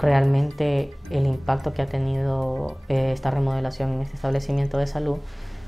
Realmente el impacto que ha tenido eh, esta remodelación en este establecimiento de salud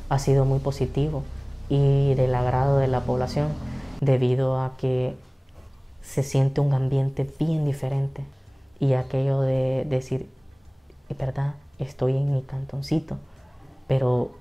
ha sido muy positivo y del agrado de la población debido a que se siente un ambiente bien diferente y aquello de decir, es verdad, estoy en mi cantoncito, pero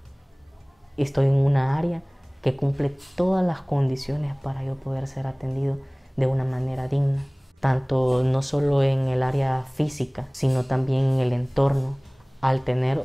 estoy en una área que cumple todas las condiciones para yo poder ser atendido de una manera digna, tanto no solo en el área física, sino también en el entorno. Al tener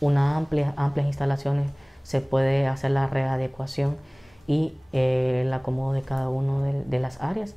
una amplia, amplias instalaciones se puede hacer la readecuación y eh, el acomodo de cada una de, las áreas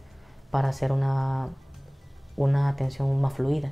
para hacer una, una atención más fluida.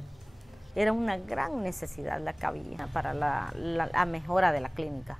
Era una gran necesidad la cabina para la, la mejora de la clínica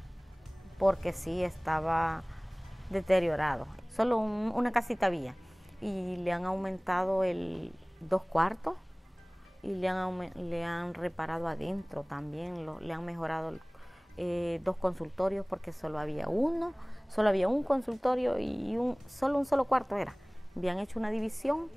porque sí estaba deteriorado. Solo una casita había y le han aumentado el dos cuartos y le han, le han reparado adentro también, le han mejorado eh, dos consultorios porque solo había uno, solo había un consultorio y un, solo un solo cuarto era. Habían hecho una división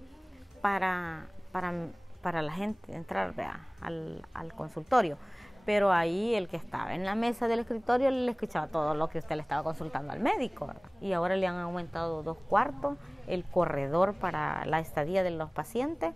para, para, para la gente entrar al, al consultorio pero ahí el que estaba en la mesa del escritorio le escuchaba todo lo que usted le estaba consultando al médico. Y ahora le han aumentado dos cuartos, el corredor para la estadía de los pacientes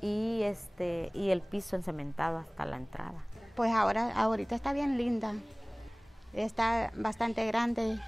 y este y el piso encementado hasta la entrada. Pues ahora ahorita está bien linda. Está bastante grande,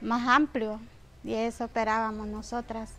más amplio y eso esperábamos nosotras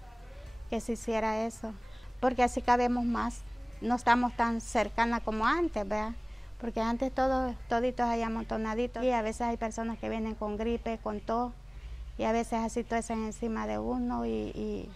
que se hiciera eso, porque así cabemos más. No estamos tan cercanas como antes, ¿verdad? Porque antes todos, toditos hay amontonaditos y a veces hay personas que vienen con gripe, con tos y a veces así tosen encima de uno y, y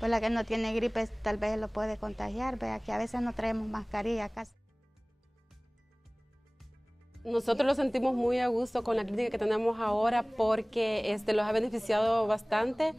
pues la que no tiene gripe tal vez lo puede contagiar, vea que a veces no traemos mascarilla casi. Nosotros lo sentimos muy a gusto con la clínica que tenemos ahora porque este, los ha beneficiado bastante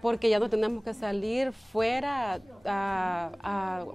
porque ya no tenemos que salir fuera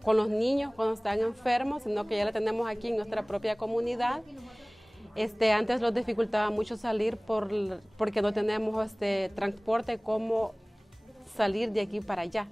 con los niños cuando están enfermos, sino que ya la tenemos aquí en nuestra propia comunidad. Este, antes los dificultaba mucho salir por, porque no tenemos este, transporte como salir de aquí para allá.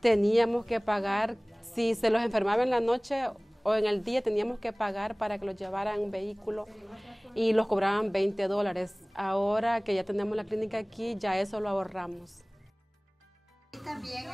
Teníamos que pagar, si se los enfermaba en la noche o en el día, teníamos que pagar para que los llevaran en vehículo y los cobraban 20 dólares. Ahora que ya tenemos la clínica aquí, ya eso lo ahorramos. También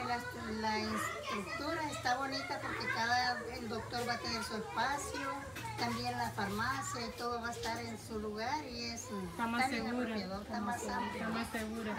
la, estructura está bonita porque cada el doctor va a tener su espacio, también la farmacia y todo va a estar en su lugar y es está más segura, está, más amplio. Está más segura.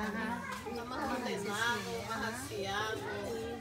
Está más ordenado, más aseado.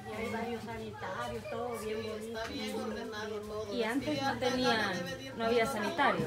Y hay varios sanitarios, todo bien sí, Está bien ordenado todo. Y antes no tenían, no había sanitario.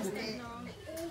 Este,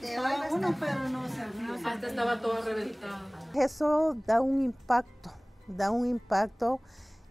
estaba uno, pero no, no, Antes estaba todo reventado. Eso da un impacto da un impacto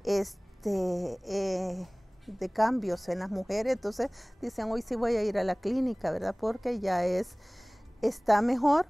este, eh, de cambios en las mujeres. Entonces dicen, hoy sí voy a ir a la clínica, ¿verdad? Porque ya es, está mejor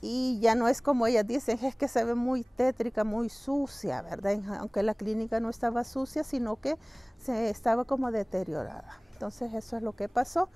y ya no es como ellas dicen, es que se ve muy tétrica, muy sucia, ¿verdad? Aunque la clínica no estaba sucia, sino que se estaba como deteriorada. Entonces eso es lo que pasó.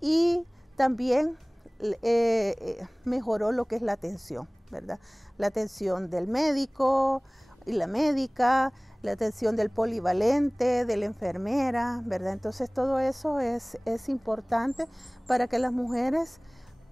Y también eh, eh, mejoró lo que es la atención, ¿verdad? La atención del médico, y la médica, la atención del polivalente, de la enfermera, ¿verdad? Entonces todo eso es, es importante para que las mujeres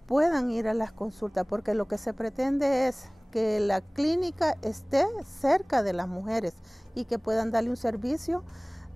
puedan ir a las consultas, porque lo que se pretende es que la clínica esté cerca de las mujeres y que puedan darle un servicio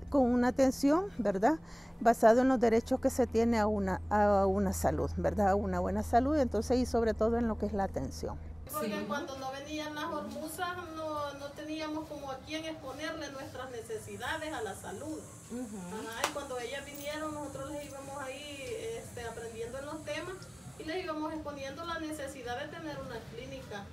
con una atención, ¿verdad? Basado en los derechos que se tiene a una, a una salud, ¿verdad? A una buena salud, entonces y sobre todo en lo que es la atención. Porque cuando no venían las hormusas no, no, teníamos como a quién exponerle nuestras necesidades a la salud. y cuando ellas vinieron nosotros les íbamos ahí este, aprendiendo en los temas y les íbamos exponiendo la necesidad de tener una clínica.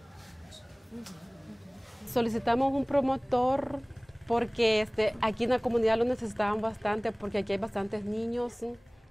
Solicitamos un promotor porque este, aquí en la comunidad lo necesitaban bastante porque aquí hay bastantes niños.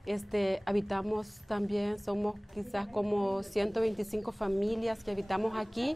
Este, habitamos también, somos quizás como 125 familias que habitamos aquí.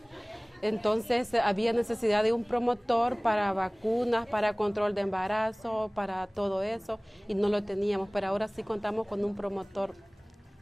Entonces había necesidad de un promotor para vacunas, para control de embarazo, para todo eso, y no lo teníamos, pero ahora sí contamos con un promotor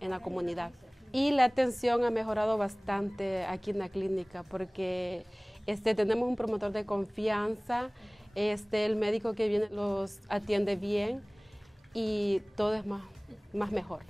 en la comunidad. Y la atención ha mejorado bastante aquí en la clínica porque este, tenemos un promotor de confianza, este, el médico que viene los atiende bien y todo es más, más mejor.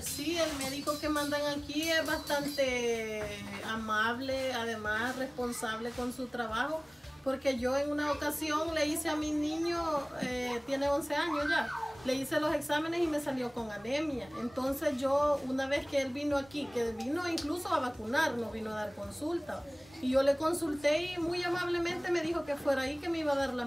Sí, el médico que mandan aquí es bastante amable, además responsable con su trabajo, porque yo en una ocasión le hice a mi niño, eh, tiene 11 años ya, le hice los exámenes y me salió con anemia. Entonces yo, una vez que él vino aquí, que vino incluso a vacunar, no vino a dar consulta, y yo le consulté y muy amablemente me dijo que fuera ahí que me iba a dar la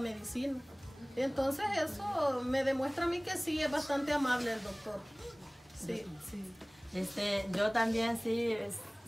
medicina. Entonces eso me demuestra a mí que sí es bastante amable el doctor. Sí, sí. Este, yo también sí,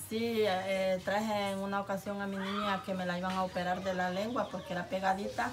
sí eh, traje en una ocasión a mi niña que me la iban a operar de la lengua porque era pegadita.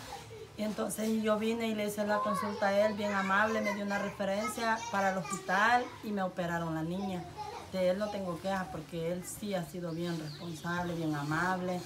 Y entonces yo vine y le hice la consulta a él, bien amable, me dio una referencia para el hospital y me operaron la niña. De él no tengo quejas porque él sí ha sido bien responsable, bien amable.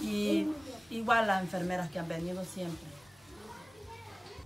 Y igual las enfermeras que han venido siempre.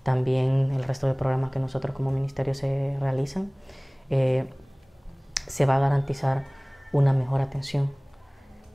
También el resto de programas que nosotros como ministerio se realizan, eh, se va a garantizar una mejor atención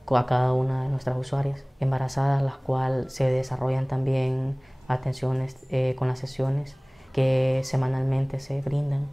a cada una de nuestras usuarias embarazadas, las cuales se desarrollan también atenciones eh, con las sesiones que semanalmente se brindan.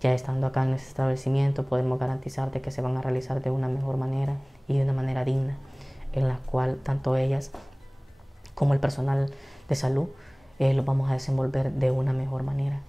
Ya estando acá en este establecimiento podemos garantizar de que se van a realizar de una mejor manera y de una manera digna, en la cual tanto ellas como el personal de salud eh, lo vamos a desenvolver de una mejor manera.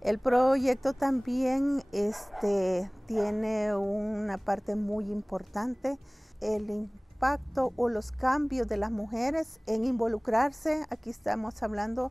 El proyecto también este, tiene una parte muy importante, el impacto o los cambios de las mujeres en involucrarse. Aquí estamos hablando,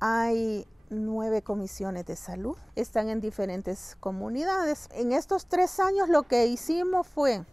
hay nueve comisiones de salud, están en diferentes comunidades. En estos tres años lo que hicimos fue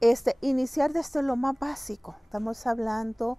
este, iniciar desde lo más básico. Estamos hablando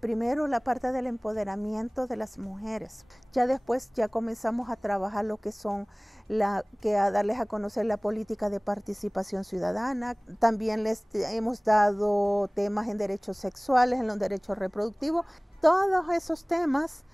primero la parte del empoderamiento de las mujeres. Ya después ya comenzamos a trabajar lo que son la que a darles a conocer la política de participación ciudadana. También les hemos dado temas en derechos sexuales, en los derechos reproductivos, todos esos temas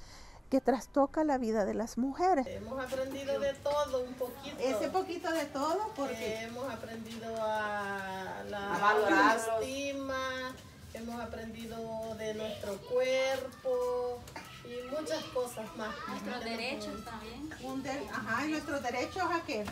que trastoca la vida de las mujeres. Hemos aprendido de todo un poquito. Ese poquito de todo porque hemos aprendido a la a autoestima, hemos aprendido de nuestro cuerpo y muchas cosas más. Nuestros derechos también. ajá, ¿y nuestros derechos a qué?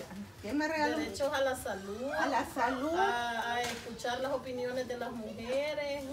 ¿Qué me regaló? Derechos a la salud. A la salud. A, escuchar las opiniones de las mujeres.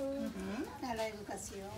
A la educación.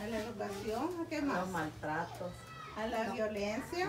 A la educación, ¿a qué más? Los maltratos. A la violencia.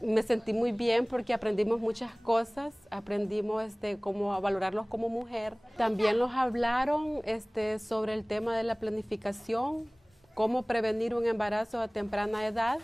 Me sentí muy bien porque aprendimos muchas cosas, aprendimos este, cómo valorarlos como mujer. También nos hablaron este, sobre el tema de la planificación, cómo prevenir un embarazo a temprana edad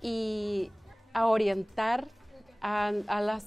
y a orientar a, las,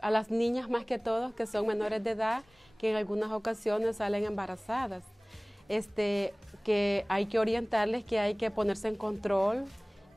a las niñas más que todos que son menores de edad, que en algunas ocasiones salen embarazadas. Este, que hay que orientarles, que hay que ponerse en control,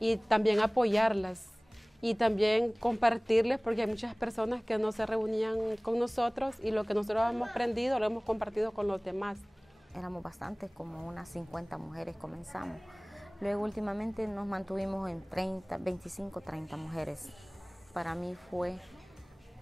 y también apoyarlas y también compartirles porque hay muchas personas que no se reunían con nosotros y lo que nosotros hemos aprendido lo hemos compartido con los demás. Éramos bastantes, como unas 50 mujeres comenzamos. Luego últimamente nos mantuvimos en 30, 25, 30 mujeres. Para mí fue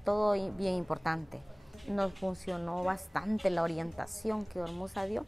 todo bien importante. Nos funcionó bastante la orientación que Hormuza dio,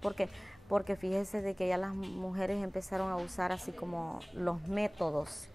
porque porque fíjese de que ya las mujeres empezaron a usar así como los métodos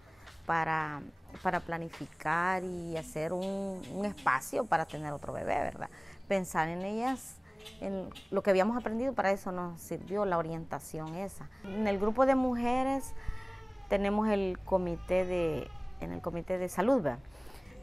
para, para planificar y hacer un, espacio para tener otro bebé, ¿verdad? Pensar en ellas, en lo que habíamos aprendido, para eso nos sirvió la orientación esa. En el grupo de mujeres tenemos el comité de, en el comité de salud, ¿verdad?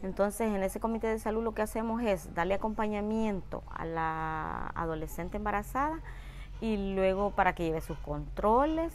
Entonces, en ese comité de salud lo que hacemos es darle acompañamiento a la adolescente embarazada y luego para que lleve sus controles,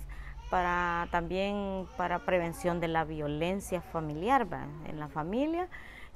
para también para prevención de la violencia familiar en la familia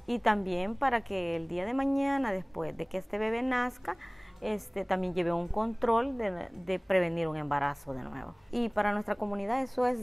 y también para que el día de mañana, después de que este bebé nazca, este, también lleve un control de, prevenir un embarazo de nuevo. Y para nuestra comunidad eso es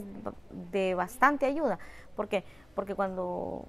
de bastante ayuda, porque, porque cuando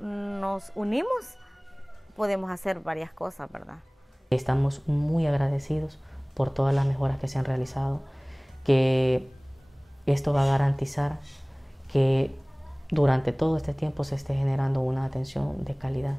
nos unimos podemos hacer varias cosas, ¿verdad? Estamos muy agradecidos por todas las mejoras que se han realizado, que esto va a garantizar que durante todo este tiempo se esté generando una atención de calidad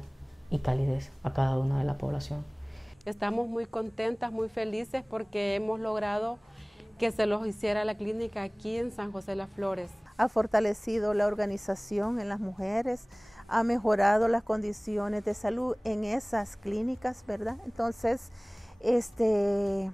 y calidez a cada una de la población. Estamos muy contentas, muy felices porque hemos logrado que se los hiciera la clínica aquí en San José de las Flores. ha fortalecido la organización en las mujeres, ha mejorado las condiciones de salud en esas clínicas, ¿verdad? Entonces, este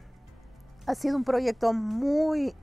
ha sido un proyecto muy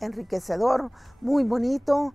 enriquecedor, muy bonito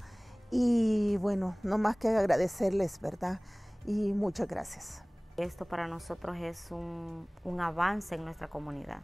y bueno, no más que agradecerles, ¿verdad? Y muchas gracias. Esto para nosotros es un, avance en nuestra comunidad.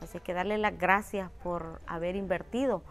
Así que darle las gracias por haber invertido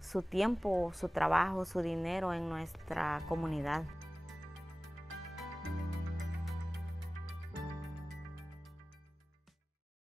su tiempo, su trabajo, su dinero en nuestra comunidad.